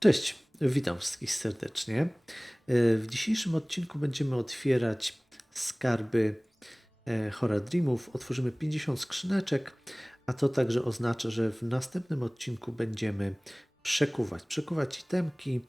Cześć, witam wszystkich serdecznie. E, W dzisiejszym odcinku będziemy otwierać skarby e, Hora Dreamów. Otworzymy 50 skrzyneczek, a to także oznacza, że w następnym odcinku będziemy przekuwać, przekuwać itemki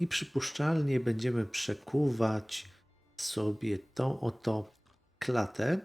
i przypuszczalnie będziemy przekuwać sobie tą oto klatę.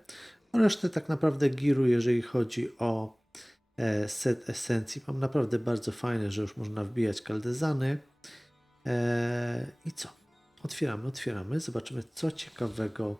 Resztę tak naprawdę giru, jeżeli chodzi o set esencji. Mam naprawdę bardzo fajne, że już można wbijać kaldezany. E, I co? Otwieramy, otwieramy. Zobaczymy, co ciekawego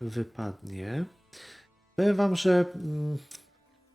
wypadnie. Powiem Wam, że mm,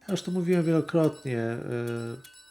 ja już to mówiłem wielokrotnie. e,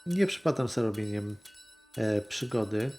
Nie przypadam za robieniem e, przygody.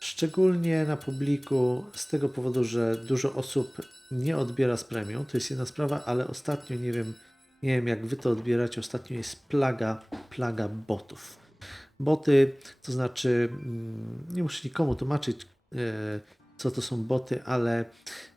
Szczególnie na publiku z tego powodu, że dużo osób nie odbiera z premium. To jest jedna sprawa, ale ostatnio nie wiem, nie wiem jak wy to odbieracie. Ostatnio jest plaga, plaga botów. Boty, to znaczy, mm, nie muszę nikomu tłumaczyć, e, co to są boty, ale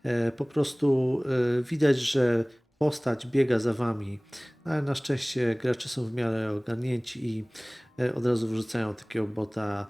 e, po prostu e, widać, że postać biega za wami, ale na szczęście gracze są w miarę ogarnięci i od razu wrzucają takiego bota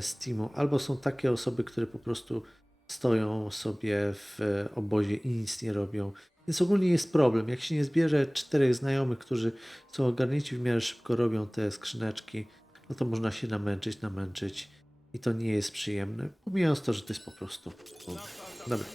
z teamu. Albo są takie osoby, które po prostu stoją sobie w obozie i nic nie robią. Więc ogólnie jest problem. Jak się nie zbierze czterech znajomych, którzy są ogarnięci w miarę szybko robią te skrzyneczki, no to można się namęczyć, namęczyć i to nie jest przyjemne. Pomijając to, że to jest po prostu. Dobra,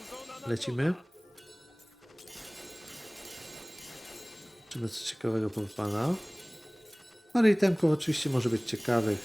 lecimy. Zobaczymy co ciekawego powypada. Parę itemków oczywiście może być ciekawych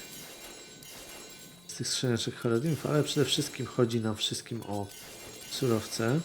z tych skrzyneczek Horadimów, ale przede wszystkim chodzi nam wszystkim o surowce.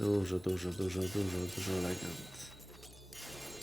Dużo, dużo, dużo, dużo, dużo legend.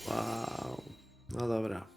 Wow. No dobra.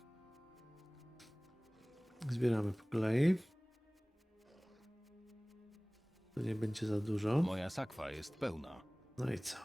Zbieramy po kolei. To nie będzie za dużo. Moja sakwa jest pełna. No i co?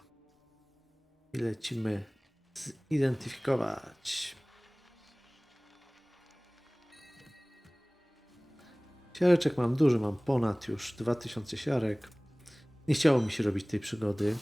I lecimy zidentyfikować. Siareczek mam dużo, mam ponad już 2000 siarek. Nie chciało mi się robić tej przygody.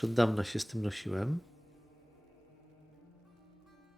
Już od dawna się z tym nosiłem.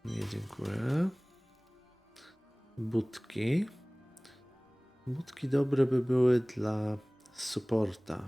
Nie, dziękuję. Budki. Budki dobre by były dla supporta.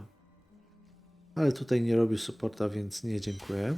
Ale tutaj nie robię supporta, więc nie dziękuję.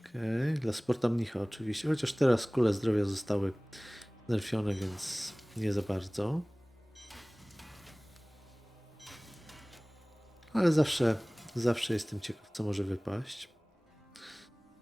Okej, dla sporta mnicha oczywiście. Chociaż teraz kule zdrowia zostały nerfione, więc nie za bardzo. Ale zawsze, zawsze jestem ciekaw, co może wypaść.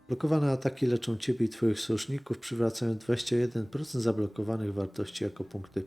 Blokowane ataki leczą Ciebie i Twoich sojuszników, przywracają 21% zablokowanych wartości jako punkty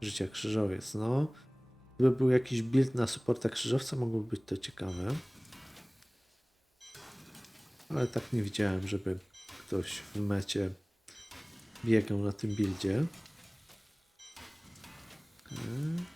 życia krzyżowiec. No, gdyby był jakiś build na supporta krzyżowca, mogłoby być to ciekawe. Ale tak nie widziałem, żeby ktoś w mecie biegał na tym buildzie. Okej.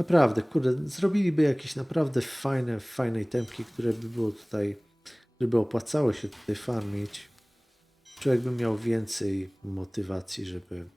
Naprawdę, kurde, zrobiliby jakieś naprawdę fajne, fajne itemki, które by było tutaj, żeby opłacało się tutaj farmić. Człowiek by miał więcej motywacji, żeby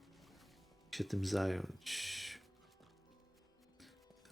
się tym zająć.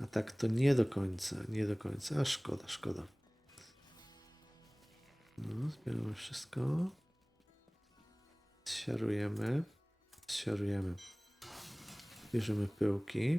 A tak to nie do końca, nie do końca. A szkoda, szkoda. No, zbieramy wszystko. Siarujemy. Siarujemy. Bierzemy pyłki.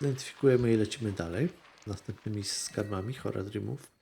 Identyfikujemy i lecimy dalej. Następnymi skarbami Horadrimów.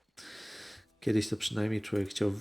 Kiedyś to przynajmniej człowiek chciał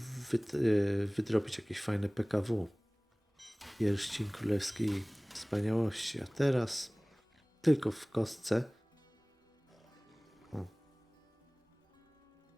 yy, wydrobić jakieś fajne PKW. Pierścień królewskiej wspaniałości. A teraz tylko w kostce.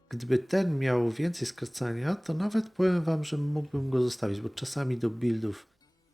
Gdyby ten miał więcej skracania, to nawet powiem wam, że mógłbym go zostawić, bo czasami do buildów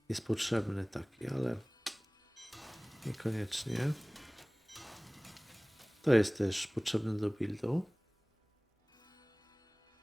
jest potrzebny taki, ale niekoniecznie. To jest też potrzebne do buildu.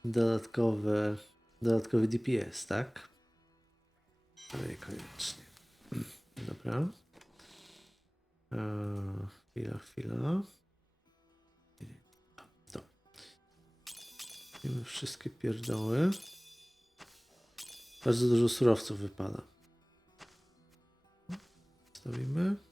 Dodatkowe, dodatkowy DPS, tak? Ale niekoniecznie. Dobra. Eee, chwila, chwila. Nie, nie. A, To. Wiemy wszystkie pierdoły. Bardzo dużo surowców wypada. Stawimy.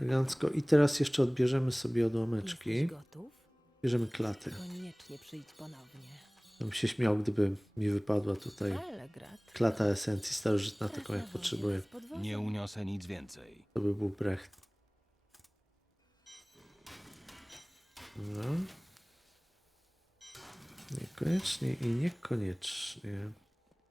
Elegancko. I teraz jeszcze odbierzemy sobie odłameczki. Bierzemy klatę. Koniecznie przyjdź ponownie. Ja bym się śmiał, gdyby mi wypadła tutaj klata esencji starożytna, taką jak potrzebuję. Nie uniosę nic więcej. To by był Brecht. Dobra. Niekoniecznie i niekoniecznie.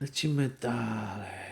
Lecimy dalej.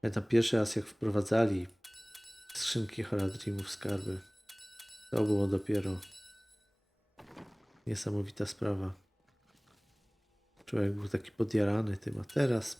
Pamiętam pierwszy raz jak wprowadzali skrzynki Horadrimów skarby. To było dopiero niesamowita sprawa. Człowiek był taki podjarany tym, a teraz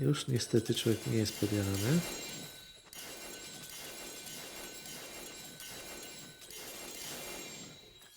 już niestety człowiek nie jest podjarany.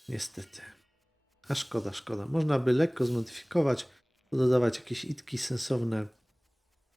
Niestety. A szkoda, szkoda. Można by lekko zmodyfikować, dodawać jakieś itki sensowne.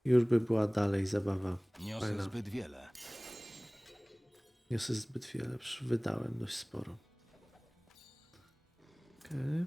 Już by była dalej zabawa. Niosę Fajna. zbyt wiele. Niosę zbyt wiele, wydałem dość sporo. Okej.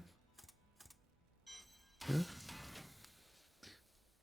Okay.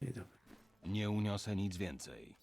I dobra. Nie uniosę nic więcej.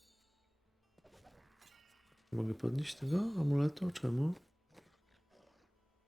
Mogę podnieść tego amuletu? Czemu?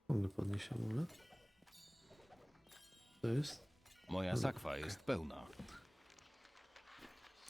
Mogę podnieść amulet. To jest? Moja sakwa jest pełna.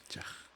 Ciach.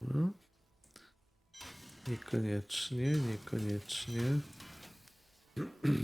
No. Niekoniecznie, niekoniecznie.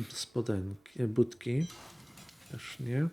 Spodenki, e, budki. Też nie.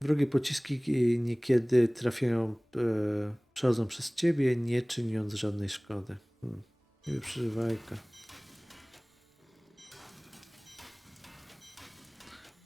Wrogie pociski niekiedy trafiają, e, przechodzą przez ciebie, nie czyniąc żadnej szkody. Hmm. Nie przeżywajka.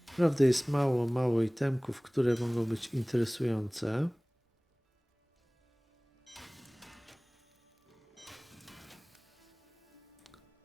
Naprawdę jest mało, mało itemków, które mogą być interesujące.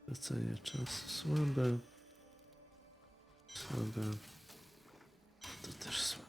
Wracanie czasu słabe. Słabe. To też słabe.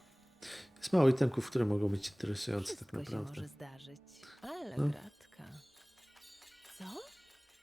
Jest mało itemków, które mogą być interesujące tak Wszystko się naprawdę. może zdarzyć. Ale No. gratka.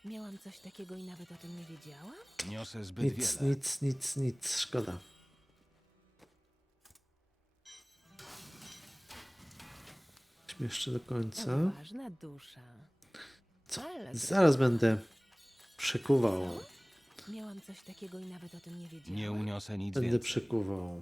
Miałam coś takiego i nawet o tym nie wiedziałam? Niosę zbyt Nic, wiele. nic, nic, nic. Szkoda. Idźmy jeszcze do końca. Odważna dusza. Co? Ale Zaraz będę przekuwał. Miałam coś takiego i nawet o tym nie wiedziałam. Nie uniosę nic Będę więcej. przekuwał.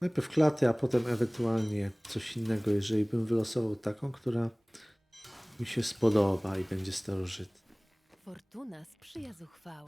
Najpierw klatę, a potem ewentualnie coś innego, jeżeli bym wylosował taką, która mi się spodoba i będzie starożytna. Fortuna sprzyja.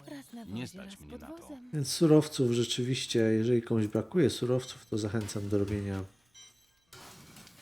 Raz na wozie, Nie stać raz mnie pod na to. wozem. Więc surowców rzeczywiście, jeżeli komuś brakuje surowców, to zachęcam do robienia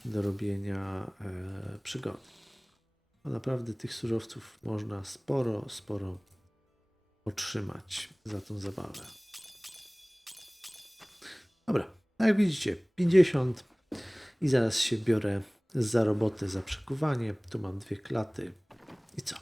do robienia e, przygody. Bo naprawdę tych surowców można sporo, sporo otrzymać za tą zabawę. Dobra, tak jak widzicie, 50 i zaraz się biorę za robotę, za przekuwanie. Tu mam dwie klaty i co?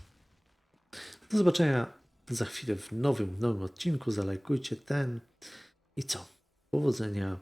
Do zobaczenia za chwilę w nowym, nowym odcinku. Zalajkujcie ten i co? Powodzenia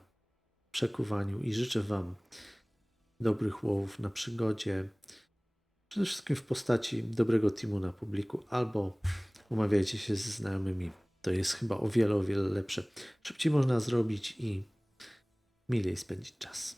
w przekuwaniu i życzę Wam dobrych łowów na przygodzie. Przede wszystkim w postaci dobrego teamu na publiku albo umawiajcie się ze znajomymi. To jest chyba o wiele, o wiele lepsze. Szybciej można zrobić i milej spędzić czas.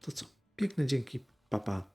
To co? Piękne dzięki, papa.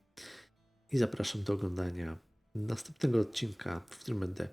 I zapraszam do oglądania następnego odcinka, w którym będę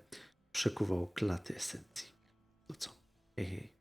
przekuwał klaty esencji. To co? Hej, hej.